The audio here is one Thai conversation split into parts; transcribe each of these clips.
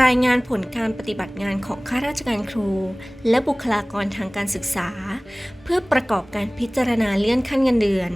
รายงานผลการปฏิบัติงานของข้าราชการครู และบุคลากรทางการศึกษา เพื่อประกอบการพิจารณาเลื่อนขั้นเงินเดือน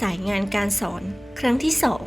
สายงานการสอนครั้งที่สอง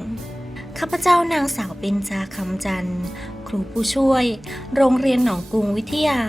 ข้าพเจ้านางสาวเบญจาคำจันทร์ ครูผู้ช่วย โรงเรียนหนองกรุงวิทยา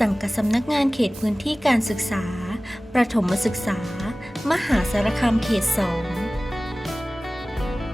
สังกัดสำนักงานเขตพื้นที่การศึกษา ประถมศึกษา มหาสารคามเขตสอง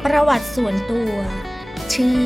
ประวัติส่วนตัว ชื่อ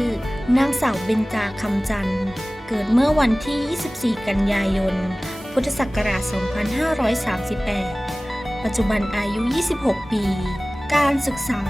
นางสาวเบญจาคำจันทร์เกิดเมื่อวันที่ 24 กันยายน พุทธศักราช 2538 ปัจจุบันอายุ 26 ปี การศึกษา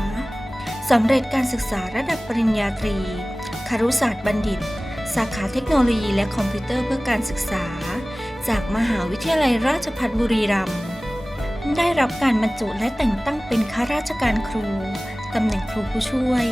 สำเร็จการศึกษาระดับปริญญาตรี ครุศาสตร์บัณฑิต สาขาเทคโนโลยีและคอมพิวเตอร์เพื่อการศึกษา จากมหาวิทยาลัยราชภัฏบุรีรัมย์ ได้รับการบรรจุและแต่งตั้งเป็นข้าราชการครู ตำแหน่งครูผู้ช่วย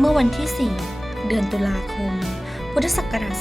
เมื่อวันที่ 4 เดือนตุลาคม พุทธศักราช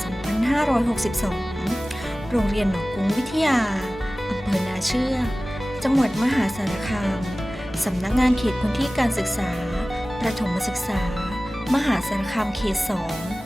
2562 โรงเรียนหนองกรุงวิทยา อำเภอนาเชื่อ จังหวัดมหาสารคาม สำนักงานเขตพื้นที่การศึกษา ประถมศึกษา มหาสารคามเขต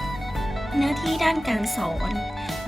2 หน้าที่ด้านการสอน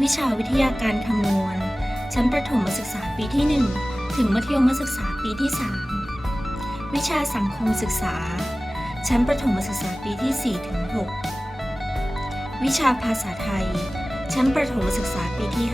วิชาวิทยาการคำนวณ ชั้นประถมศึกษาปีที่ 1 ถึงมัธยมศึกษาปีที่ 3 วิชาสังคมศึกษา ชั้นประถมศึกษาปีที่ 4 ถึง 6 วิชาภาษาไทย ชั้นประถมศึกษาปีที่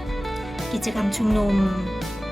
5 กิจกรรมชุมนุม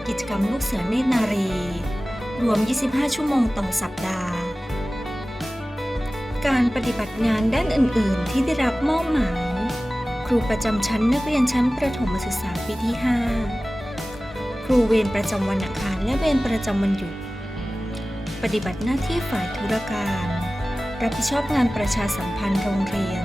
กิจกรรมลูกเสือเนตรนารี รวม 25 ชั่วโมงต่อสัปดาห์ การปฏิบัติงานด้านอื่น ๆ ที่ได้รับมอบหมาย ครูประจำชั้นนักเรียนชั้นประถมศึกษาปีที่ 5 ครูเวรประจำวันอังคารและเวรประจำวันหยุด ปฏิบัติหน้าที่ฝ่ายธุรการ รับผิดชอบงานประชาสัมพันธ์โรงเรียน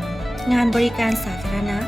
งานบริการสาธารณะ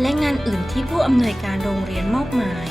และงานอื่นที่ผู้อำนวยการโรงเรียนมอบหมาย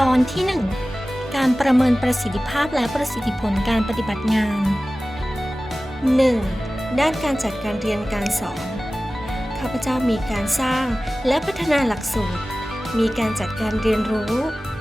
ตอนที่ 1 การประเมินประสิทธิภาพและประสิทธิผลการปฏิบัติงาน 1. ด้านการจัดการเรียนการสอน ข้าพเจ้ามีการสร้างและพัฒนาหลักสูตร มีการจัดการเรียนรู้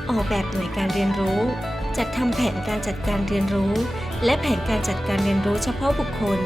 ออกแบบหน่วยการเรียนรู้ จัดทำแผนการจัดการเรียนรู้ และแผนการจัดการเรียนรู้เฉพาะบุคคล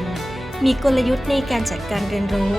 มีกลยุทธ์ในการจัดการเรียนรู้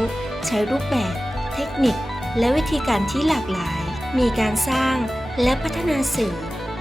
ใช้รูปแบบ เทคนิค และวิธีการที่หลากหลาย มีการสร้างและพัฒนาสื่อ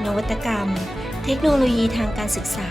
นวัตกรรม เทคโนโลยีทางการศึกษา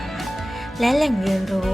และแหล่งเรียนรู้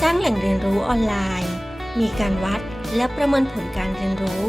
สร้างแหล่งเรียนรู้ออนไลน์ มีการวัดและประเมินผลการเรียนรู้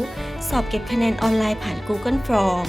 สอบเก็บคะแนนออนไลน์ผ่าน Google Form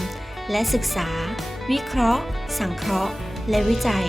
และศึกษา วิเคราะห์ สังเคราะห์ และวิจัย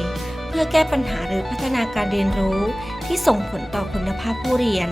เพื่อแก้ปัญหาหรือพัฒนาการเรียนรู้ที่ส่งผลต่อคุณภาพผู้เรียน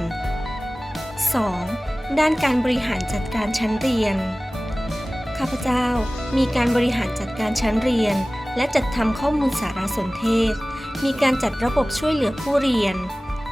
2. ด้านการบริหารจัดการชั้นเรียน ข้าพเจ้ามีการบริหารจัดการชั้นเรียน และจัดทำข้อมูลสารสนเทศ มีการจัดระบบช่วยเหลือผู้เรียน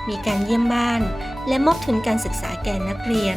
มีการเยี่ยมบ้าน และมอบทุนการศึกษาแก่นักเรียน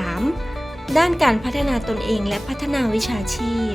3. ด้านการพัฒนาตนเองและพัฒนาวิชาชีพ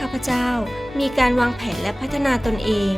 ข้าพเจ้ามีการวางแผนและพัฒนาตนเอง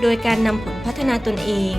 โดยการนำผลพัฒนาตนเอง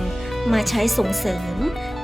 มาใช้ส่งเสริม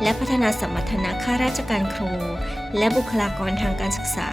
และพัฒนาสมรรถนะข้าราชการครู และบุคลากรทางการศึกษา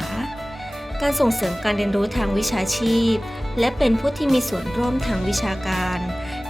การส่งเสริมการเรียนรู้ทางวิชาชีพ และเป็นผู้ที่มีส่วนร่วมทางวิชาการ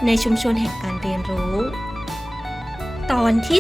ในชุมชนแห่งการเรียนรู้ ตอนที่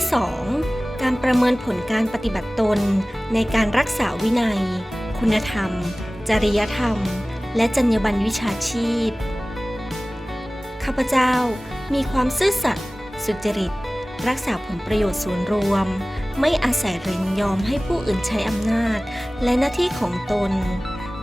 2 การประเมินผลการปฏิบัติตน ในการรักษาวินัย คุณธรรม จริยธรรม และจรรยาบรรณวิชาชีพ ข้าพเจ้ามีความซื่อสัตย์สุจริต รักษาผลประโยชน์ส่วนรวม ไม่อาศัยเรินยอมให้ผู้อื่นใช้อำนาจ และหน้าที่ของตน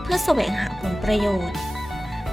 เพื่อแสวงหาผลประโยชน์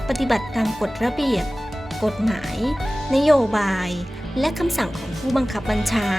ปฏิบัติตามกฎระเบียบ กฎหมาย นโยบาย และคำสั่งของผู้บังคับบัญชา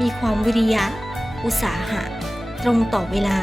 มีความวิริยะ อุตสาหะ ตรงต่อเวลา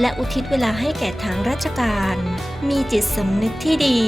และอุทิศเวลาให้แก่ทางราชการ มีจิตสำนึกที่ดี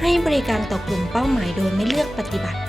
ให้บริการต่อกลุ่มเป้าหมายโดยไม่เลือกปฏิบัติ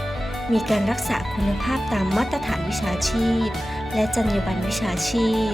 มีการรักษาคุณภาพตามมาตรฐานวิชาชีพ และจรรยาบรรณวิชาชีพ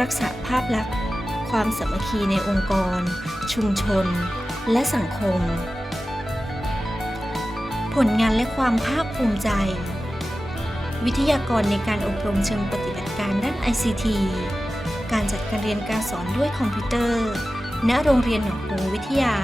รักษาภาพลักษณ์ ความสามัคคีในองค์กร ชุมชน และสังคม ผลงานและความภาคภูมิใจ วิทยากรในการอบรมเชิงปฏิบัติการด้าน ICT การจัดการเรียนการสอนด้วยคอมพิวเตอร์ ณ โรงเรียนหนองปูวิทยา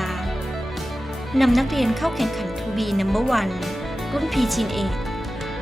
นำนักเรียนเข้าแข่งขันทูบีนัมเบอร์วันรุ่นพีจีนเอก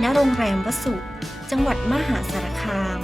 ณโรงแรมวสุ จังหวัดมหาสารคาม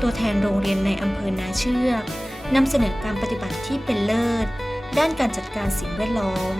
ตัวแทนโรงเรียนในอำเภอนาเชือกนำเสนอการปฏิบัติที่เป็นเลิศ ด้านการจัดการสิ่งแวดล้อม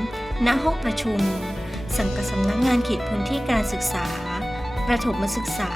ณ ห้องประชุม สังกัดสำนักงานเขตพื้นที่การศึกษา ประถมศึกษา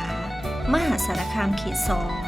มหาสารคามเขตสอง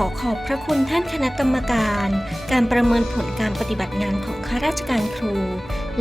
ขอขอบพระคุณท่านคณะกรรมการ การประเมินผลการปฏิบัติงานของข้าราชการครู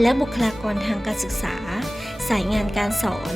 และบุคลากรทางการศึกษา สายงานการสอน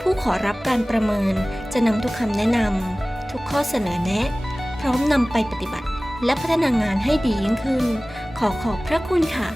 ผู้ขอรับการประเมินจะนำทุกคำแนะนำทุกข้อเสนอแนะ พร้อมนำไปปฏิบัติและพัฒนางานให้ดียิ่งขึ้น ขอขอบพระคุณค่ะ